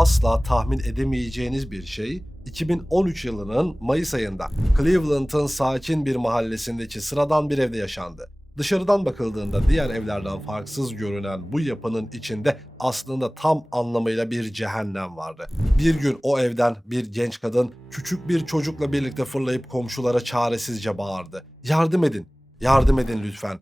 asla tahmin edemeyeceğiniz bir şey 2013 yılının Mayıs ayında Cleveland'ın sakin bir mahallesindeki sıradan bir evde yaşandı. Dışarıdan bakıldığında diğer evlerden farksız görünen bu yapının içinde aslında tam anlamıyla bir cehennem vardı. Bir gün o evden bir genç kadın küçük bir çocukla birlikte fırlayıp komşulara çaresizce bağırdı. Yardım edin, yardım edin lütfen.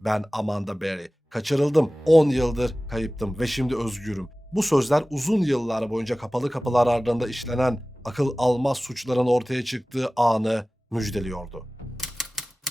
Ben Amanda Berry. Kaçırıldım, 10 yıldır kayıptım ve şimdi özgürüm. Bu sözler uzun yıllar boyunca kapalı kapılar ardında işlenen akıl almaz suçların ortaya çıktığı anı müjdeliyordu.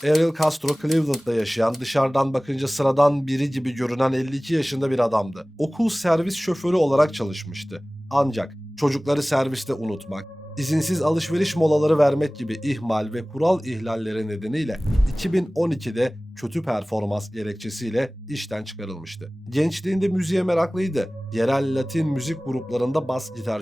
Ariel Castro Cleveland'da yaşayan, dışarıdan bakınca sıradan biri gibi görünen 52 yaşında bir adamdı. Okul servis şoförü olarak çalışmıştı. Ancak çocukları serviste unutmak, izinsiz alışveriş molaları vermek gibi ihmal ve kural ihlalleri nedeniyle 2012'de kötü performans gerekçesiyle işten çıkarılmıştı. Gençliğinde müziğe meraklıydı. Yerel Latin müzik gruplarında bas gitar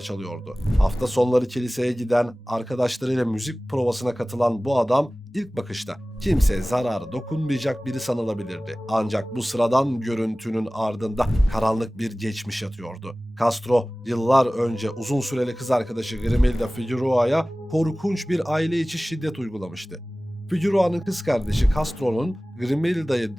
çalıyordu. Hafta sonları kiliseye giden, arkadaşlarıyla müzik provasına katılan bu adam ilk bakışta kimseye zararı dokunmayacak biri sanılabilirdi. Ancak bu sıradan görüntünün ardında karanlık bir geçmiş yatıyordu. Castro yıllar önce uzun süreli kız arkadaşı Grimilda Figueroa'ya korkunç bir aile içi şiddet uygulamıştı. Figueroa'nın kız kardeşi Castro'nun Grimilda'yı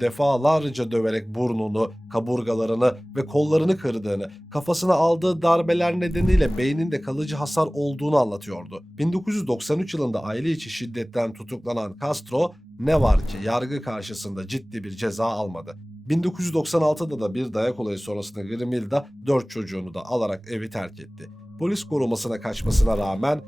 defalarca döverek burnunu, kaburgalarını ve kollarını kırdığını, kafasına aldığı darbeler nedeniyle beyninde kalıcı hasar olduğunu anlatıyordu. 1993 yılında aile içi şiddetten tutuklanan Castro ne var ki yargı karşısında ciddi bir ceza almadı. 1996'da da bir dayak olayı sonrasında Grimilda 4 çocuğunu da alarak evi terk etti. Polis korumasına kaçmasına rağmen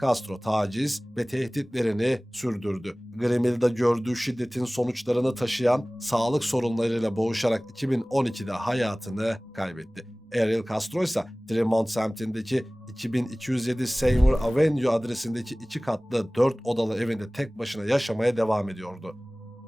Castro taciz ve tehditlerini sürdürdü. Grimilda gördüğü şiddetin sonuçlarını taşıyan sağlık sorunlarıyla boğuşarak 2012'de hayatını kaybetti. Ariel Castro ise Tremont semtindeki 2207 Seymour Avenue adresindeki iki katlı 4 odalı evinde tek başına yaşamaya devam ediyordu.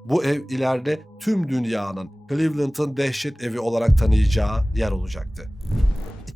Bu ev ileride tüm dünyanın Cleveland'ın dehşet evi olarak tanıyacağı yer olacaktı.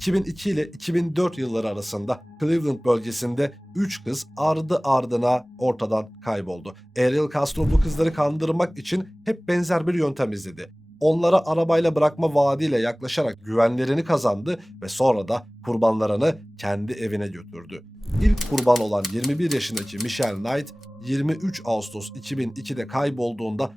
2002 ile 2004 yılları arasında Cleveland bölgesinde 3 kız ardı ardına ortadan kayboldu. Ariel Castro bu kızları kandırmak için hep benzer bir yöntem izledi. Onlara arabayla bırakma vaadiyle yaklaşarak güvenlerini kazandı ve sonra da kurbanlarını kendi evine götürdü. İlk kurban olan 21 yaşındaki Michelle Knight 23 Ağustos 2002'de kaybolduğunda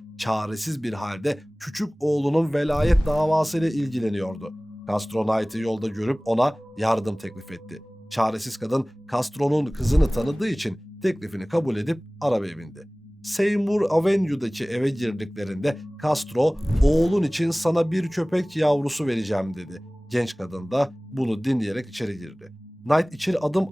çaresiz bir halde küçük oğlunun velayet davasıyla ilgileniyordu. Castro Knight'ı yolda görüp ona yardım teklif etti. Çaresiz kadın Castro'nun kızını tanıdığı için teklifini kabul edip arabaya bindi. Seymour Avenue'daki eve girdiklerinde Castro oğlun için sana bir köpek yavrusu vereceğim dedi. Genç kadın da bunu dinleyerek içeri girdi. Knight içeri adım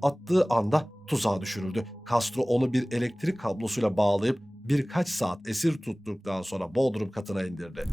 attığı anda tuzağa düşürüldü. Castro onu bir elektrik kablosuyla bağlayıp birkaç saat esir tuttuktan sonra bodrum katına indirdi.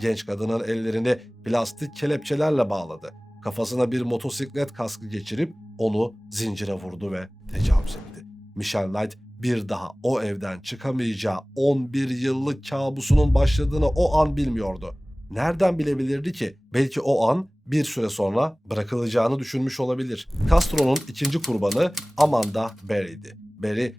Genç kadının ellerini plastik kelepçelerle bağladı. Kafasına bir motosiklet kaskı geçirip onu zincire vurdu ve tecavüz etti. Michelle Knight bir daha o evden çıkamayacağı 11 yıllık kabusunun başladığını o an bilmiyordu. Nereden bilebilirdi ki? Belki o an bir süre sonra bırakılacağını düşünmüş olabilir. Castro'nun ikinci kurbanı Amanda Berry'di. Berry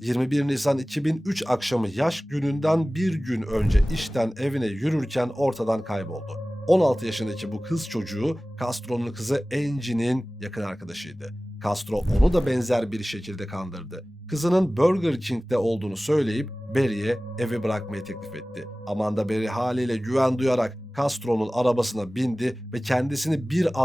21 Nisan 2003 akşamı yaş gününden bir gün önce işten evine yürürken ortadan kayboldu. 16 yaşındaki bu kız çocuğu Castro'nun kızı Angie'nin yakın arkadaşıydı. Castro onu da benzer bir şekilde kandırdı. Kızının Burger King'de olduğunu söyleyip Berry'e evi bırakmayı teklif etti. Amanda Berry haliyle güven duyarak Castro'nun arabasına bindi ve kendisini bir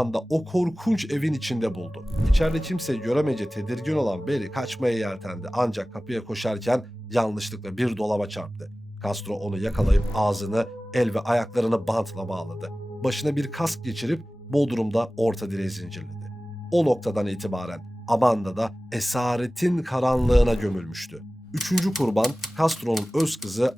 anda o korkunç evin içinde buldu. İçeride kimseyi göremeyince tedirgin olan Berry kaçmaya yeltendi ancak kapıya koşarken yanlışlıkla bir dolaba çarptı. Castro onu yakalayıp ağzını, el ve ayaklarını bantla bağladı. Başına bir kask geçirip Bodrum'da orta direğe zincirledi. O noktadan itibaren Amanda da esaretin karanlığına gömülmüştü. Üçüncü kurban Castro'nun öz kızı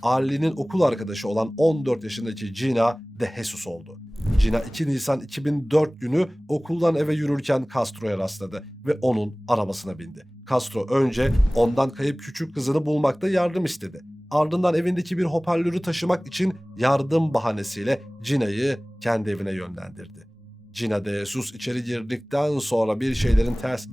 Arlene'in okul arkadaşı olan 14 yaşındaki Gina de Jesus oldu. Gina 2 Nisan 2004 günü okuldan eve yürürken Castro'ya rastladı ve onun arabasına bindi. Castro önce ondan kayıp küçük kızını bulmakta yardım istedi. Ardından evindeki bir hoparlörü taşımak için yardım bahanesiyle Gina'yı kendi evine yönlendirdi. Gina de Jesus içeri girdikten sonra bir şeylerin ters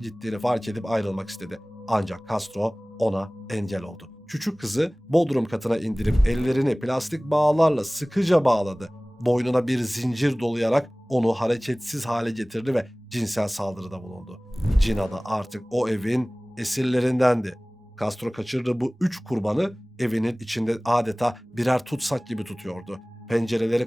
gittiğini fark edip ayrılmak istedi. Ancak Castro ona engel oldu. Küçük kızı bodrum katına indirip ellerini plastik bağlarla sıkıca bağladı. Boynuna bir zincir dolayarak onu hareketsiz hale getirdi ve cinsel saldırıda bulundu. Gina da artık o evin esirlerindendi. Castro kaçırdığı bu üç kurbanı evinin içinde adeta birer tutsak gibi tutuyordu. Pencereleri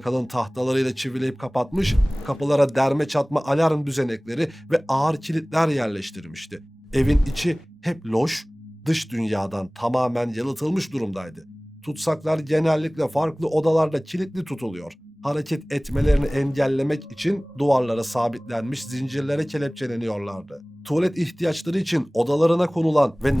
kalın tahtalarıyla çivileyip kapatmış, kapılara derme çatma alarm düzenekleri ve ağır kilitler yerleştirmişti. Evin içi hep loş, dış dünyadan tamamen yalıtılmış durumdaydı. Tutsaklar genellikle farklı odalarda kilitli tutuluyor. Hareket etmelerini engellemek için duvarlara sabitlenmiş zincirlere kelepçeleniyorlardı. Tuvalet ihtiyaçları için odalarına konulan ve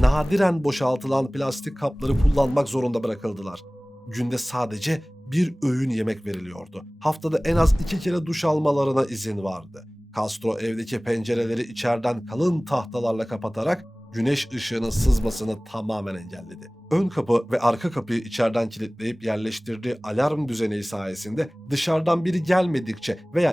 nadiren boşaltılan plastik kapları kullanmak zorunda bırakıldılar. Günde sadece bir öğün yemek veriliyordu. Haftada en az iki kere duş almalarına izin vardı. Castro evdeki pencereleri içeriden kalın tahtalarla kapatarak güneş ışığının sızmasını tamamen engelledi. Ön kapı ve arka kapıyı içeriden kilitleyip yerleştirdiği alarm düzeneği sayesinde dışarıdan biri gelmedikçe veya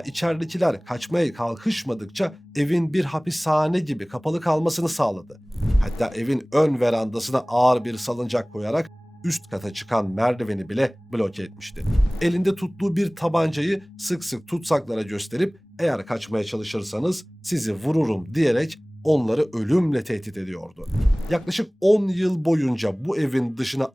içeridekiler kaçmaya kalkışmadıkça evin bir hapishane gibi kapalı kalmasını sağladı. Hatta evin ön verandasına ağır bir salıncak koyarak üst kata çıkan merdiveni bile bloke etmişti. Elinde tuttuğu bir tabancayı sık sık tutsaklara gösterip eğer kaçmaya çalışırsanız sizi vururum diyerek onları ölümle tehdit ediyordu. Yaklaşık 10 yıl boyunca bu evin dışına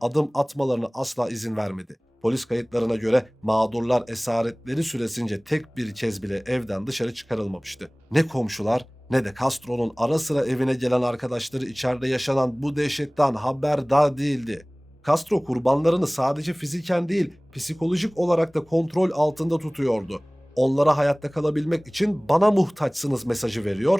adım atmalarına asla izin vermedi. Polis kayıtlarına göre mağdurlar esaretleri süresince tek bir kez bile evden dışarı çıkarılmamıştı. Ne komşular ne de Castro'nun ara sıra evine gelen arkadaşları içeride yaşanan bu dehşetten haberdar değildi. Castro kurbanlarını sadece fiziken değil, psikolojik olarak da kontrol altında tutuyordu. Onlara hayatta kalabilmek için bana muhtaçsınız mesajı veriyor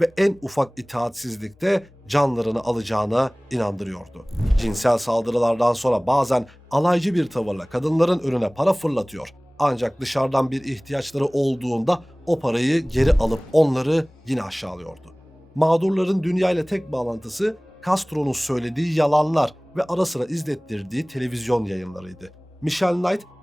ve en ufak itaatsizlikte canlarını alacağına inandırıyordu. Cinsel saldırılardan sonra bazen alaycı bir tavırla kadınların önüne para fırlatıyor. Ancak dışarıdan bir ihtiyaçları olduğunda o parayı geri alıp onları yine aşağılıyordu. Mağdurların dünyayla tek bağlantısı Castro'nun söylediği yalanlar ve ara sıra izlettirdiği televizyon yayınlarıydı. Michelle Knight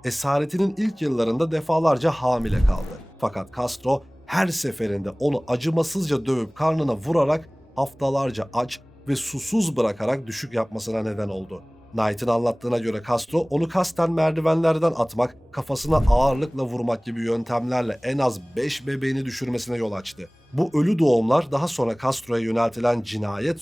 esaretinin ilk yıllarında defalarca hamile kaldı. Fakat Castro her seferinde onu acımasızca dövüp karnına vurarak haftalarca aç ve susuz bırakarak düşük yapmasına neden oldu. Knight'ın anlattığına göre Castro onu kasten merdivenlerden atmak, kafasına ağırlıkla vurmak gibi yöntemlerle en az 5 bebeğini düşürmesine yol açtı. Bu ölü doğumlar daha sonra Castro'ya yöneltilen cinayet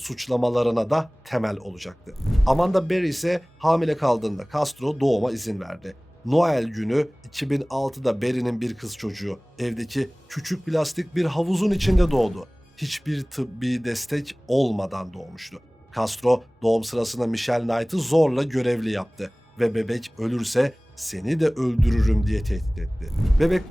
suçlamalarına da temel olacaktı. Amanda Berry ise hamile kaldığında Castro doğuma izin verdi. Noel günü 2006'da Berry'nin bir kız çocuğu evdeki küçük plastik bir havuzun içinde doğdu. Hiçbir tıbbi destek olmadan doğmuştu. Castro doğum sırasında Michelle Knight'ı zorla görevli yaptı ve bebek ölürse seni de öldürürüm diye tehdit etti. Bebek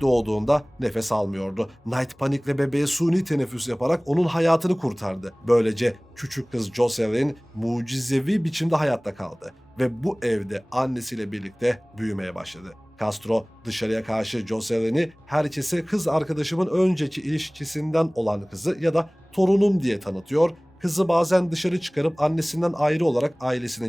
doğduğunda nefes almıyordu. Knight panikle bebeğe suni teneffüs yaparak onun hayatını kurtardı. Böylece küçük kız Jocelyn mucizevi biçimde hayatta kaldı ve bu evde annesiyle birlikte büyümeye başladı. Castro dışarıya karşı Jocelyn'i herkese kız arkadaşımın önceki ilişkisinden olan kızı ya da torunum diye tanıtıyor kızı bazen dışarı çıkarıp annesinden ayrı olarak ailesine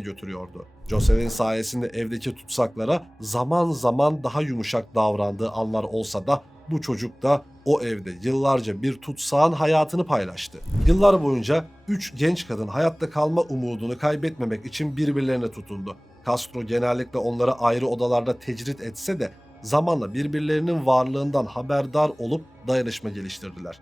götürüyordu. Jocelyn sayesinde evdeki tutsaklara zaman zaman daha yumuşak davrandığı anlar olsa da bu çocuk da o evde yıllarca bir tutsağın hayatını paylaştı. Yıllar boyunca üç genç kadın hayatta kalma umudunu kaybetmemek için birbirlerine tutundu. Castro genellikle onları ayrı odalarda tecrit etse de zamanla birbirlerinin varlığından haberdar olup dayanışma geliştirdiler.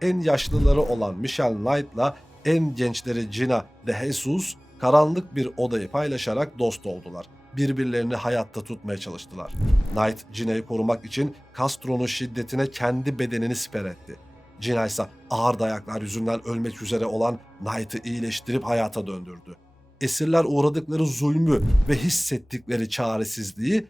En yaşlıları olan Michelle Knight'la en gençleri Gina de Jesus karanlık bir odayı paylaşarak dost oldular. Birbirlerini hayatta tutmaya çalıştılar. Knight Gina'yı korumak için Castro'nun şiddetine kendi bedenini siper etti. Gina ise ağır dayaklar yüzünden ölmek üzere olan Knight'ı iyileştirip hayata döndürdü. Esirler uğradıkları zulmü ve hissettikleri çaresizliği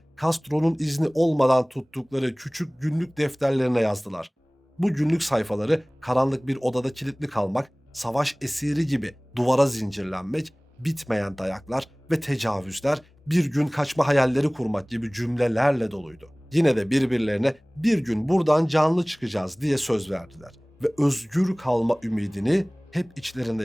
Castro'nun izni olmadan tuttukları küçük günlük defterlerine yazdılar. Bu günlük sayfaları karanlık bir odada kilitli kalmak, savaş esiri gibi duvara zincirlenmek, bitmeyen dayaklar ve tecavüzler, bir gün kaçma hayalleri kurmak gibi cümlelerle doluydu. Yine de birbirlerine bir gün buradan canlı çıkacağız diye söz verdiler ve özgür kalma ümidini hep içlerinde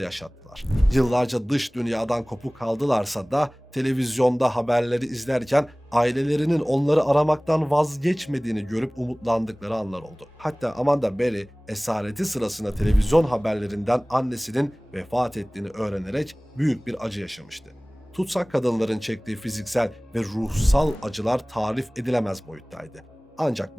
yaşattılar. Yıllarca dış dünyadan kopuk kaldılarsa da televizyonda haberleri izlerken ailelerinin onları aramaktan vazgeçmediğini görüp umutlandıkları anlar oldu. Hatta Amanda Berry esareti sırasında televizyon haberlerinden annesinin vefat ettiğini öğrenerek büyük bir acı yaşamıştı. Tutsak kadınların çektiği fiziksel ve ruhsal acılar tarif edilemez boyuttaydı. Ancak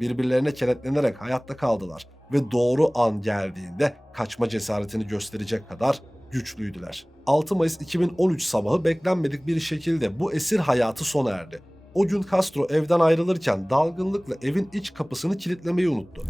birbirlerine kenetlenerek hayatta kaldılar ve doğru an geldiğinde kaçma cesaretini gösterecek kadar güçlüydüler. 6 Mayıs 2013 sabahı beklenmedik bir şekilde bu esir hayatı sona erdi. O gün Castro evden ayrılırken dalgınlıkla evin iç kapısını kilitlemeyi unuttu.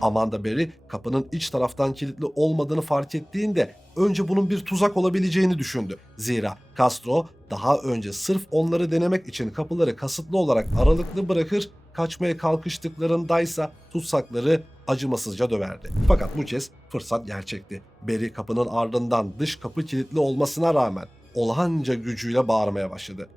Amanda Berry kapının iç taraftan kilitli olmadığını fark ettiğinde önce bunun bir tuzak olabileceğini düşündü. Zira Castro daha önce sırf onları denemek için kapıları kasıtlı olarak aralıklı bırakır, kaçmaya kalkıştıklarındaysa tutsakları acımasızca döverdi. Fakat bu kez fırsat gerçekti. Berry kapının ardından dış kapı kilitli olmasına rağmen olağanca gücüyle bağırmaya başladı.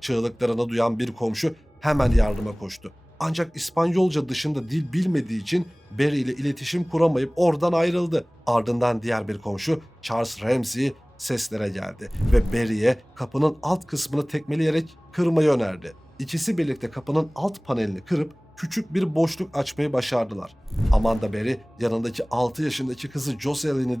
Çığlıklarını duyan bir komşu hemen yardıma koştu. Ancak İspanyolca dışında dil bilmediği için Barry ile iletişim kuramayıp oradan ayrıldı. Ardından diğer bir komşu Charles Ramsey seslere geldi ve Barry'e kapının alt kısmını tekmeleyerek kırmayı önerdi. İkisi birlikte kapının alt panelini kırıp küçük bir boşluk açmayı başardılar. Amanda Berry yanındaki 6 yaşındaki kızı Jocelyn'i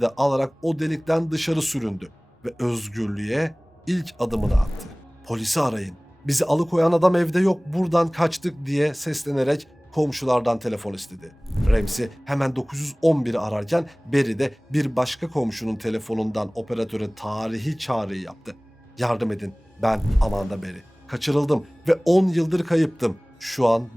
de alarak o delikten dışarı süründü ve özgürlüğe ilk adımını attı. Polisi arayın. Bizi alıkoyan adam evde yok buradan kaçtık diye seslenerek komşulardan telefon istedi. Ramsey hemen 911'i ararken Barry de bir başka komşunun telefonundan operatöre tarihi çağrıyı yaptı. Yardım edin ben Amanda Barry. Kaçırıldım ve 10 yıldır kayıptım. Şu an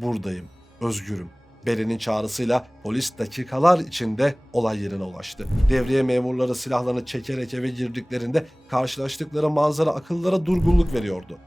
buradayım. Özgürüm. Barry'nin çağrısıyla polis dakikalar içinde olay yerine ulaştı. Devriye memurları silahlarını çekerek eve girdiklerinde karşılaştıkları manzara akıllara durgunluk veriyordu.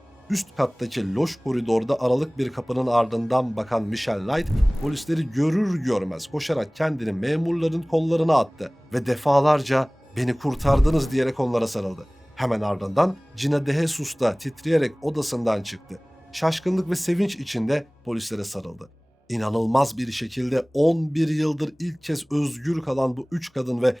Üst kattaki loş koridorda aralık bir kapının ardından bakan Michelle Knight polisleri görür görmez koşarak kendini memurların kollarına attı ve defalarca beni kurtardınız diyerek onlara sarıldı. Hemen ardından Gina De Jesus da titreyerek odasından çıktı. Şaşkınlık ve sevinç içinde polislere sarıldı. İnanılmaz bir şekilde 11 yıldır ilk kez özgür kalan bu üç kadın ve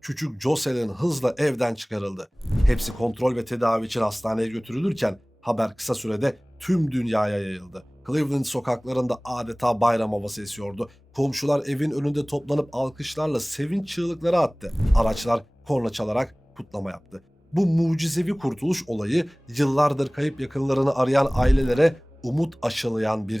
küçük Jocelyn hızla evden çıkarıldı. Hepsi kontrol ve tedavi için hastaneye götürülürken haber kısa sürede tüm dünyaya yayıldı. Cleveland sokaklarında adeta bayram havası esiyordu. Komşular evin önünde toplanıp alkışlarla sevinç çığlıkları attı. Araçlar korna çalarak kutlama yaptı. Bu mucizevi kurtuluş olayı yıllardır kayıp yakınlarını arayan ailelere umut aşılayan bir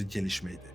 gelişmeydi.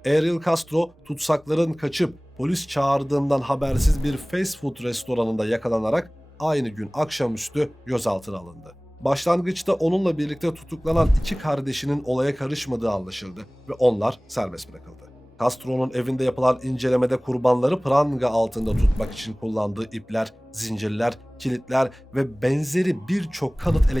Ariel Castro tutsakların kaçıp polis çağırdığından habersiz bir fast food restoranında yakalanarak aynı gün akşamüstü gözaltına alındı. Başlangıçta onunla birlikte tutuklanan iki kardeşinin olaya karışmadığı anlaşıldı ve onlar serbest bırakıldı. Castro'nun evinde yapılan incelemede kurbanları pranga altında tutmak için kullandığı ipler, zincirler, kilitler ve benzeri birçok kanıt ele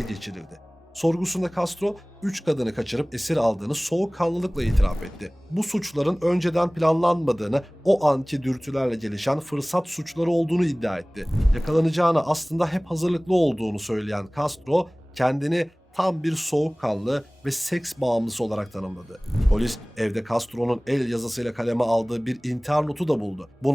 geçirildi. Sorgusunda Castro, 3 kadını kaçırıp esir aldığını soğukkanlılıkla itiraf etti. Bu suçların önceden planlanmadığını, o anki dürtülerle gelişen fırsat suçları olduğunu iddia etti. Yakalanacağına aslında hep hazırlıklı olduğunu söyleyen Castro, kendini tam bir soğukkanlı ve seks bağımlısı olarak tanımladı. Polis evde Castro'nun el yazısıyla kaleme aldığı bir intihar notu da buldu. Bu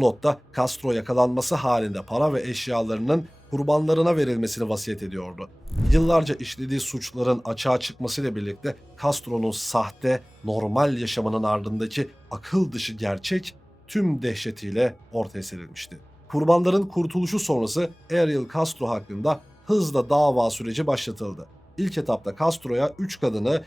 notta Castro yakalanması halinde para ve eşyalarının kurbanlarına verilmesini vasiyet ediyordu. Yıllarca işlediği suçların açığa çıkmasıyla birlikte Castro'nun sahte, normal yaşamının ardındaki akıl dışı gerçek tüm dehşetiyle ortaya serilmişti. Kurbanların kurtuluşu sonrası Ariel Castro hakkında hızla dava süreci başlatıldı. İlk etapta Castro'ya 3 kadını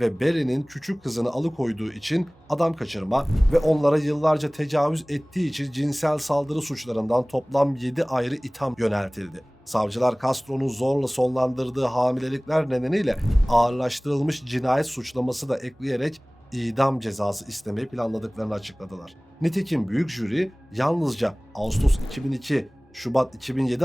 ve Berry'nin küçük kızını alıkoyduğu için adam kaçırma ve onlara yıllarca tecavüz ettiği için cinsel saldırı suçlarından toplam 7 ayrı itham yöneltildi. Savcılar Castro'nun zorla sonlandırdığı hamilelikler nedeniyle ağırlaştırılmış cinayet suçlaması da ekleyerek idam cezası istemeyi planladıklarını açıkladılar. Nitekim büyük jüri yalnızca Ağustos 2002 Şubat 2007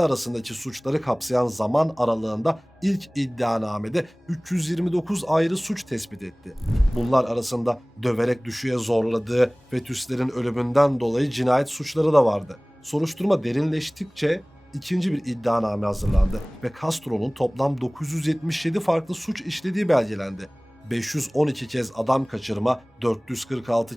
arasındaki suçları kapsayan zaman aralığında ilk iddianamede 329 ayrı suç tespit etti. Bunlar arasında döverek düşüye zorladığı fetüslerin ölümünden dolayı cinayet suçları da vardı. Soruşturma derinleştikçe ikinci bir iddianame hazırlandı ve Castro'nun toplam 977 farklı suç işlediği belgelendi. 512 kez adam kaçırma, 446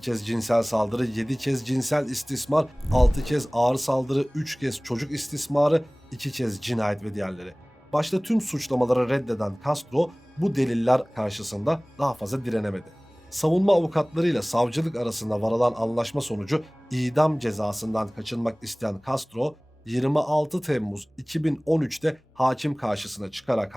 kez cinsel saldırı, 7 kez cinsel istismar, 6 kez ağır saldırı, 3 kez çocuk istismarı, 2 kez cinayet ve diğerleri. Başta tüm suçlamaları reddeden Castro bu deliller karşısında daha fazla direnemedi. Savunma avukatlarıyla savcılık arasında varılan anlaşma sonucu idam cezasından kaçınmak isteyen Castro 26 Temmuz 2013'te hakim karşısına çıkarak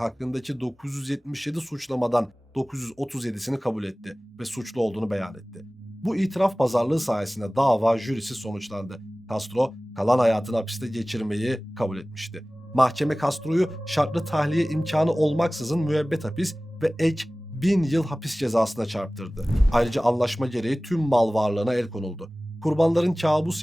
hakkındaki 977 suçlamadan 937'sini kabul etti ve suçlu olduğunu beyan etti. Bu itiraf pazarlığı sayesinde dava jürisi sonuçlandı. Castro kalan hayatını hapiste geçirmeyi kabul etmişti. Mahkeme Castro'yu şartlı tahliye imkanı olmaksızın müebbet hapis ve ek bin yıl hapis cezasına çarptırdı. Ayrıca anlaşma gereği tüm mal varlığına el konuldu. Kurbanların kabus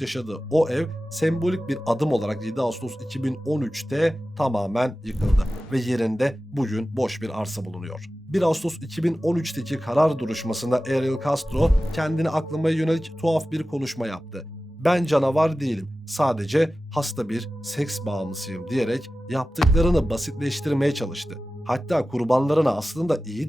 yaşadığı o ev sembolik bir adım olarak 7 Ağustos 2013'te tamamen yıkıldı ve yerinde bugün boş bir arsa bulunuyor. 1 Ağustos 2013'teki karar duruşmasında Ariel Castro kendini aklamaya yönelik tuhaf bir konuşma yaptı. Ben canavar değilim, sadece hasta bir seks bağımlısıyım diyerek yaptıklarını basitleştirmeye çalıştı. Hatta kurbanlarına aslında iyi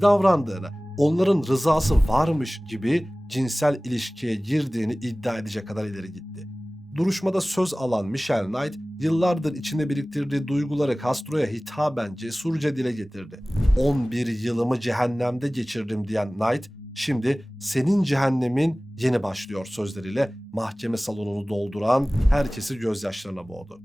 davrandığını, onların rızası varmış gibi cinsel ilişkiye girdiğini iddia edecek kadar ileri gitti. Duruşmada söz alan Michelle Knight, yıllardır içinde biriktirdiği duyguları Castro'ya hitaben cesurca dile getirdi. 11 yılımı cehennemde geçirdim diyen Knight, şimdi senin cehennemin yeni başlıyor sözleriyle mahkeme salonunu dolduran herkesi gözyaşlarına boğdu.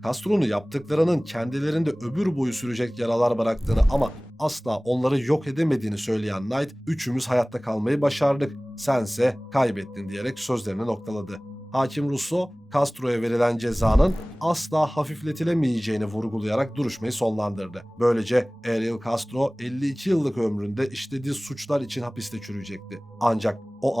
Castro'nun yaptıklarının kendilerinde ömür boyu sürecek yaralar bıraktığını ama asla onları yok edemediğini söyleyen Knight, üçümüz hayatta kalmayı başardık, sense kaybettin diyerek sözlerini noktaladı. Hakim Russo, Castro'ya verilen cezanın asla hafifletilemeyeceğini vurgulayarak duruşmayı sonlandırdı. Böylece Ariel Castro 52 yıllık ömründe işlediği suçlar için hapiste çürüyecekti. Ancak o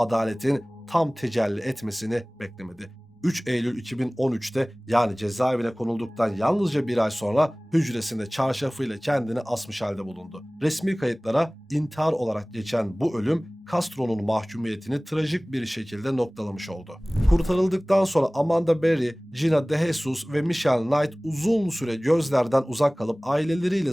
adaletin tam tecelli etmesini beklemedi. 3 Eylül 2013'te yani cezaevine konulduktan yalnızca bir ay sonra hücresinde çarşafıyla kendini asmış halde bulundu. Resmi kayıtlara intihar olarak geçen bu ölüm Castro'nun mahkumiyetini trajik bir şekilde noktalamış oldu. Kurtarıldıktan sonra Amanda Berry, Gina De Jesus ve Michelle Knight uzun süre gözlerden uzak kalıp aileleriyle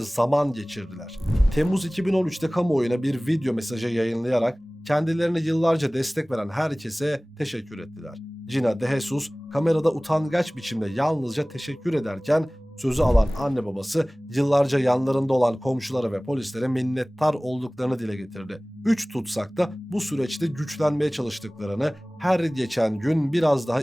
zaman geçirdiler. Temmuz 2013'te kamuoyuna bir video mesajı yayınlayarak kendilerine yıllarca destek veren herkese teşekkür ettiler. Gina De Jesus kamerada utangaç biçimde yalnızca teşekkür ederken sözü alan anne babası yıllarca yanlarında olan komşulara ve polislere minnettar olduklarını dile getirdi. Üç tutsak da bu süreçte güçlenmeye çalıştıklarını, her geçen gün biraz daha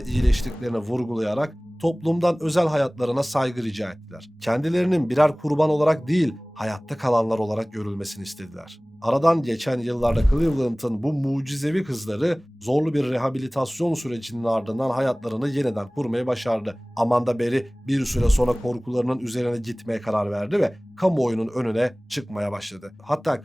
iyileştiklerini vurgulayarak toplumdan özel hayatlarına saygı rica ettiler. Kendilerinin birer kurban olarak değil, hayatta kalanlar olarak görülmesini istediler. Aradan geçen yıllarda Cleveland'ın bu mucizevi kızları zorlu bir rehabilitasyon sürecinin ardından hayatlarını yeniden kurmayı başardı. Amanda Berry bir süre sonra korkularının üzerine gitmeye karar verdi ve kamuoyunun önüne çıkmaya başladı. Hatta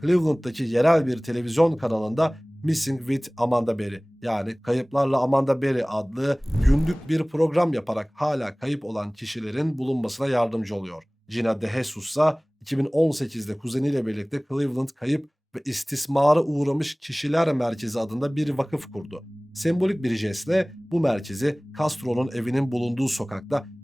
Cleveland'daki yerel bir televizyon kanalında Missing with Amanda Berry yani Kayıplarla Amanda Berry adlı günlük bir program yaparak hala kayıp olan kişilerin bulunmasına yardımcı oluyor. Gina De ise 2018'de kuzeniyle birlikte Cleveland Kayıp ve istismara uğramış kişiler merkezi adında bir vakıf kurdu. Sembolik bir jestle bu merkezi Castro'nun evinin bulunduğu sokakta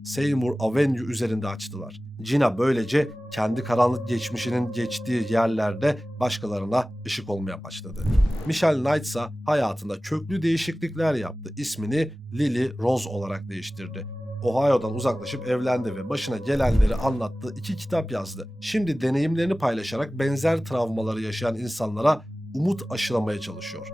Seymour Avenue üzerinde açtılar. Gina böylece kendi karanlık geçmişinin geçtiği yerlerde başkalarına ışık olmaya başladı. Michelle Knight ise hayatında köklü değişiklikler yaptı. İsmini Lily Rose olarak değiştirdi. Ohio'dan uzaklaşıp evlendi ve başına gelenleri anlattığı iki kitap yazdı. Şimdi deneyimlerini paylaşarak benzer travmaları yaşayan insanlara umut aşılamaya çalışıyor.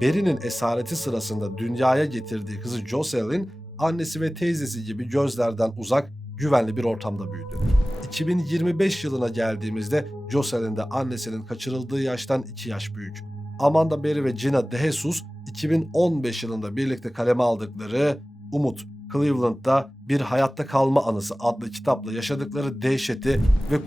Berry'nin esareti sırasında dünyaya getirdiği kızı Jocelyn, annesi ve teyzesi gibi gözlerden uzak, güvenli bir ortamda büyüdü. 2025 yılına geldiğimizde Jocelyn de annesinin kaçırıldığı yaştan 2 yaş büyük. Amanda Berry ve Gina De Jesus 2015 yılında birlikte kaleme aldıkları Umut Cleveland'da Bir Hayatta Kalma Anısı adlı kitapla yaşadıkları dehşeti ve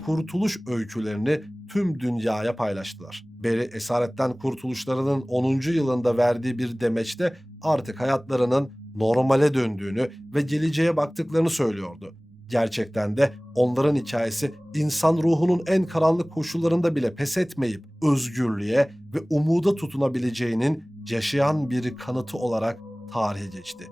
kurtuluş öykülerini tüm dünyaya paylaştılar. Berry esaretten kurtuluşlarının 10. yılında verdiği bir demeçte artık hayatlarının normale döndüğünü ve geleceğe baktıklarını söylüyordu. Gerçekten de onların hikayesi insan ruhunun en karanlık koşullarında bile pes etmeyip özgürlüğe ve umuda tutunabileceğinin yaşayan bir kanıtı olarak tarihe geçti.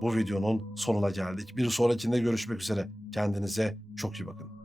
Bu videonun sonuna geldik. Bir sonrakinde görüşmek üzere. Kendinize çok iyi bakın.